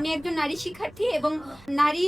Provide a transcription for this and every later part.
আমি একজন নারী শিক্ষার্থী এবং নারী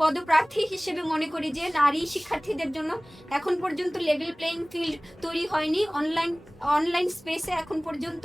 পদপ্রার্থী হিসেবে মনে করি যে নারী শিক্ষার্থীদের জন্য এখন পর্যন্ত লেভেল প্লেইং ফিল্ড তৈরি হয়নি। অনলাইন অনলাইন স্পেসে এখন পর্যন্ত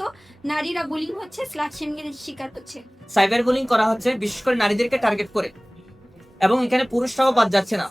নারীরা বুলিং হচ্ছে শেমিংয়ের শিকার হচ্ছে। সাইবার বুলিং করা হচ্ছে, বিশেষ করে নারীদেরকে টার্গেট করে। এবং এখানে পুরুষরাও বাদ যাচ্ছে না।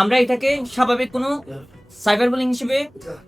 আমরা এটাকে স্বাভাবিক কোনো সাইবার বুলিং হিসেবে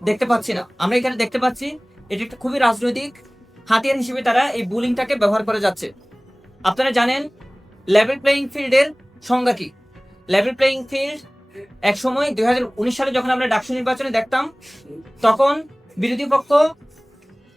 দেখতে পাচ্ছি না। আমরা এখানে দেখতে পাচ্ছি, এটি একটা খুবই রাজনৈতিক হাতিয়ার হিসেবে তারা এই বুলিংটাকে ব্যবহার করে যাচ্ছে। আপনারা জানেন লেভেল প্লেয়িং ফিল্ডের সংজ্ঞা কি? লেভেল প্লেয়িং ফিল্ড এক সময় দু হাজার উনিশ সালে যখন আমরা ডাকসু নির্বাচনে দেখতাম, তখন বিরোধী পক্ষ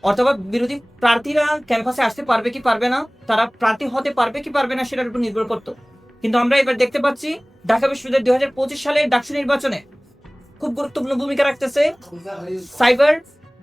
অথবা বিরোধী প্রার্থীরা ক্যাম্পাসে আসতে পারবে কি পারবে না, তারা প্রার্থী হতে পারবে কি পারবে না সেটার উপর নির্ভর করতো। কিন্তু আমরা এবার দেখতে পাচ্ছি ঢাকা বিশ্ববিদ্যালয় দুই হাজার পঁচিশ সালের ডাকসু নির্বাচনে খুব গুরুত্বপূর্ণ ভূমিকা রাখতেছে সাইবার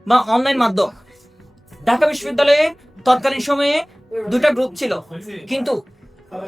বা অনলাইন মাধ্যম। ঢাকা বিশ্ববিদ্যালয়ে তৎকালীন সময়ে দুটা গ্রুপ ছিল। কিন্তু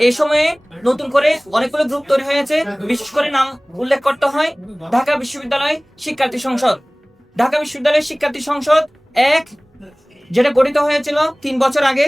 এই সময়ে নতুন করে অনেকগুলো গ্রুপ তৈরি হয়েছে। বিশেষ করে নাম উল্লেখ করতে হয় ঢাকা বিশ্ববিদ্যালয় শিক্ষার্থী সংসদ। ঢাকা বিশ্ববিদ্যালয় শিক্ষার্থী সংসদ এক, যেটা গঠিত হয়েছিল তিন বছর আগে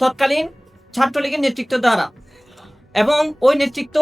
তৎকালীন ছাত্রলীগের নেতৃত্ব দ্বারা। এবং ওই নেতৃত্ব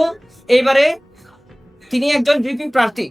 এইবারে তিনি একজন ভিপি প্রার্থী।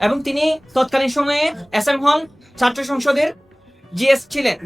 এবং তিনি তৎকালীন সময়ে এস এম হল ছাত্র সংসদের জিএস ছিলেন।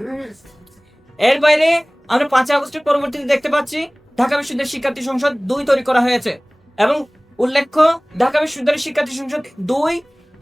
এর বাইরে আমরা পাঁচই আগস্টের পরবর্তীতে দেখতে পাচ্ছি ঢাকা বিশ্ববিদ্যালয়ের শিক্ষার্থী সংসদ দুই তৈরি করা হয়েছে এবং উল্লেখ্য, ঢাকা বিশ্ববিদ্যালয়ের শিক্ষার্থী সংসদ দুই,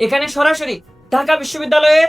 এখানে সরাসরি ঢাকা বিশ্ববিদ্যালয়ের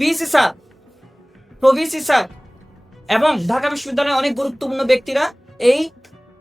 বিসি স্যার প্রভিসি স্যার এবং ঢাকা বিশ্ববিদ্যালয়ের অনেক গুরুত্বপূর্ণ ব্যক্তিরা এই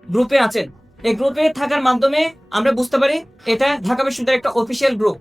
গ্রুপে আছেন। এই গ্রুপে থাকার মাধ্যমে আমরা বুঝতে পারি এটা ঢাকা বিশ্ববিদ্যালয়ের একটা অফিসিয়াল গ্রুপ।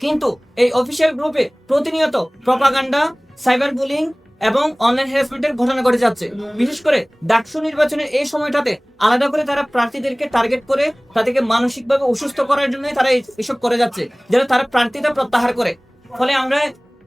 কিন্তু এই অফিসিয়াল গ্রুপে প্রতিনিয়ত প্রপাগান্ডা, সাইবার বুলিং এবং অনলাইন হ্যারাসমেন্টের ঘটনা ঘটে যাচ্ছে। বিশেষ করে ডাকসু নির্বাচনের এই সময়টাতে আলাদা করে তারা প্রার্থীদেরকে টার্গেট করে, তাদেরকে মানসিকভাবে অসুস্থ করার জন্যই তারা এসব করে যাচ্ছে, যেন তারা প্রার্থীতা প্রত্যাহার করে। ফলে আমরা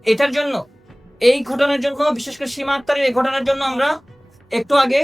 এটার জন্য, এই ঘটনার জন্য, বিশেষ করে সীমা আক্তারের এই ঘটনার জন্য আমরা একটু আগে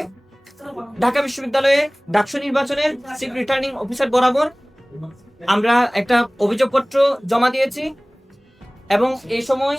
ঢাকা বিশ্ববিদ্যালয়ে ডাকসু নির্বাচনের চিফ রিটার্নিং অফিসার বরাবর আমরা একটা অভিযোগপত্র জমা দিয়েছি এবং এই সময়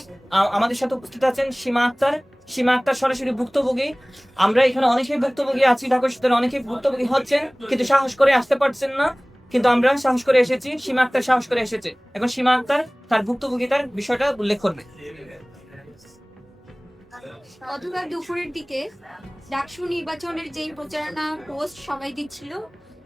আমাদের সাথে উপস্থিত আছেন সীমা আক্তার সীমা আক্তার সরাসরি ভুক্তভোগী। আমরা এখানে অনেকেই ভুক্তভোগী আছি ঢাকা বিশ্ববিদ্যালয়ে অনেকেই ভুক্তভোগী হচ্ছেন কিন্তু সাহস করে আসতে পারছেন না। কিন্তু আমরা সাহস করে এসেছি সীমা আক্তার সাহস করে এসেছে। এখন সীমা আক্তার তার ভুক্তভোগিতার বিষয়টা উল্লেখ করবে। গতকাল দুপুরের দিকে ডাকসু নির্বাচনের যেই প্রচারণা পোস্ট সবাই দিচ্ছিল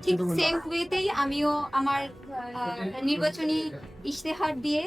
ঠিক সেম ওয়েতেই আমিও আমার আহ, নির্বাচনী ইশতেহার দিয়ে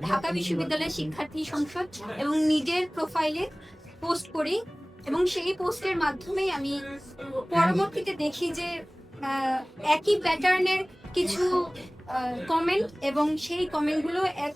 ঢাকা বিশ্ববিদ্যালয়ের শিক্ষার্থী সংসদ এবং নিজের প্রোফাইলে পোস্ট করি এবং সেই পোস্টের মাধ্যমেই আমি পরবর্তীতে দেখি যে একই প্যাটার্নের কিছু কমেন্ট এবং সেই কমেন্টগুলো এক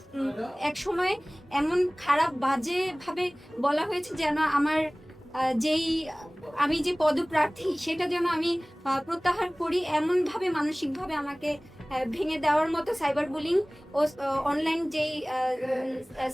এক সময়ে এমন খারাপ বাজেভাবে বলা হয়েছে যেন আমার যেই আমি যে পদপ্রার্থী সেটা যেন আমি প্রত্যাহার করি এমনভাবে মানসিকভাবে আমাকে ভেঙে দেওয়ার মতো সাইবার বুলিং ও অনলাইন যেই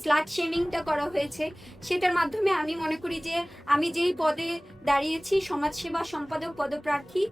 স্লাট শেমিংটা করা হয়েছে, সেটার মাধ্যমে আমি মনে করি যে আমি যেই পদে দাঁড়িয়েছি, সমাজসেবা সম্পাদক পদপ্রার্থী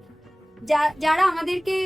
যারা আমাদেরকে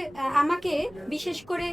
আমাকে বিশেষ করে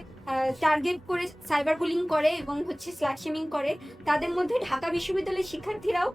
টার্গেট করে সাইবার বুলিং করে এবং হচ্ছে স্ল্যাট শেমিং করে, তাদের মধ্যে ঢাকা বিশ্ববিদ্যালয়ের শিক্ষার্থীরাও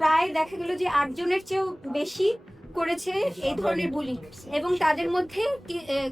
প্রায় দেখা গেল যে আটজনের চেয়েও বেশি করেছে এই ধরনের বুলি এবং তাদের মধ্যে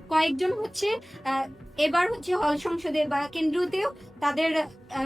কয়েকজন হচ্ছে এবার হচ্ছে হল সংসদে বা কেন্দ্রতেও তাদের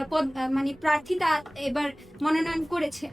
পদ মানে প্রার্থীতা এবার মনোনয়ন করেছে।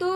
তো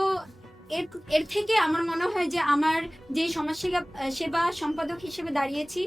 এর এর থেকে আমার মনে হয় যে আমার যে সমাজসেবা সেবা সম্পাদক হিসেবে দাঁড়িয়েছি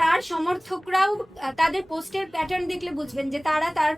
তার সমর্থকরাও তাদের পোস্টের প্যাটার্ন দেখলে বুঝবেন যে তারা তার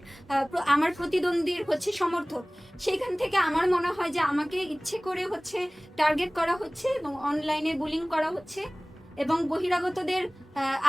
আমার প্রতিদ্বন্দ্বীর হচ্ছে সমর্থক। সেখান থেকে আমার মনে হয় যে আমাকে ইচ্ছে করে হচ্ছে টার্গেট করা হচ্ছে এবং অনলাইনে বুলিং করা হচ্ছে এবং বহিরাগতদের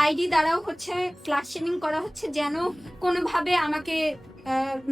আইডি দ্বারাও হচ্ছে ক্লাস শেমিং করা হচ্ছে যেন কোনোভাবে আমাকে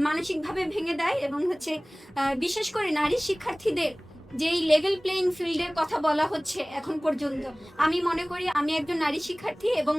মানসিকভাবে ভেঙে দেয় এবং হচ্ছে বিশেষ করে নারী শিক্ষার্থীদের যেই লেভেল প্লেইং ফিল্ডের কথা বলা হচ্ছে এখন পর্যন্ত। আমি মনে করি আমি একজন নারী শিক্ষার্থী এবং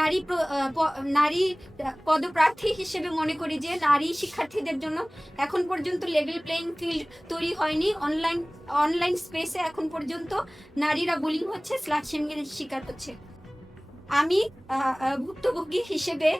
নারী নারী পদপ্রার্থী হিসেবে মনে করি যে নারী শিক্ষার্থীদের জন্য এখন পর্যন্ত লেভেল প্লেইং ফিল্ড তৈরি হয়নি। অনলাইন অনলাইন স্পেসে এখন পর্যন্ত নারীরা বুলিং হচ্ছে স্লাট শেমিংয়ের শিকার হচ্ছে। আমি ভুক্তভোগী হিসেবে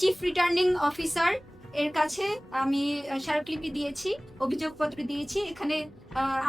চিফ রিটার্নিং অফিসার এর কাছে আমি স্মারকলিপি দিয়েছি, অভিযোগপত্র দিয়েছি। এখানে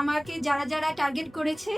আমাকে যারা যারা টার্গেট করেছে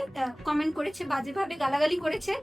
কমেন্ট করেছে, বাজেভাবে গালাগালি করেছে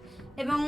এবং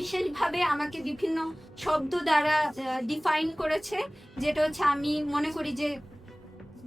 বিশেষভাবে আমাকে বিভিন্ন শব্দ দ্বারা ডিফাইন করেছে। যেটা হচ্ছে আমি মনে করি যে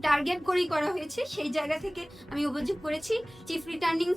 টার্গেট করেই করা হয়েছে, সেই জায়গা থেকে আমি অভিযোগ করেছি। চিফ রিটার্নিং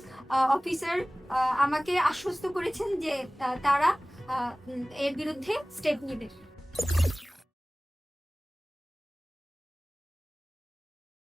অফিসার আমাকে আশ্বস্ত করেছেন যে তারা এর বিরুদ্ধে স্টেপ নেবে।